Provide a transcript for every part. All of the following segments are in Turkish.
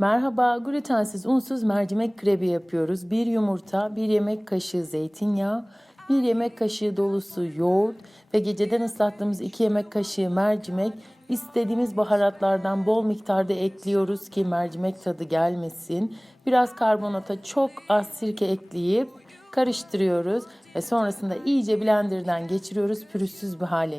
Merhaba, glutensiz unsuz mercimek krebi yapıyoruz. Bir yumurta, bir yemek kaşığı zeytinyağı, bir yemek kaşığı dolusu yoğurt ve geceden ıslattığımız iki yemek kaşığı mercimek. İstediğimiz baharatlardan bol miktarda ekliyoruz ki mercimek tadı gelmesin. Biraz karbonata çok az sirke ekleyip karıştırıyoruz ve sonrasında iyice blenderdan geçiriyoruz. Pürüzsüz bir hale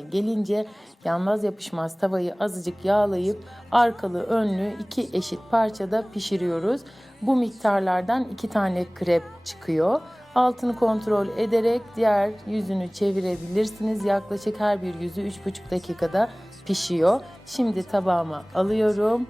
gelince yanmaz yapışmaz tavayı azıcık yağlayıp arkalı önlü iki eşit parçada pişiriyoruz. Bu miktarlardan iki tane krep çıkıyor. Altını kontrol ederek diğer yüzünü çevirebilirsiniz. Yaklaşık her bir yüzü 3,5 dakikada pişiyor. Şimdi tabağıma alıyorum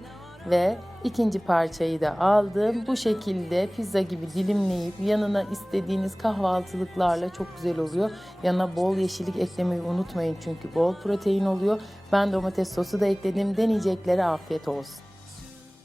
ve ikinci parçayı da aldım. Bu şekilde pizza gibi dilimleyip yanına istediğiniz kahvaltılıklarla çok güzel oluyor. Yanına bol yeşillik eklemeyi unutmayın çünkü bol protein oluyor. Ben domates sosu da ekledim. Deneyeceklere afiyet olsun.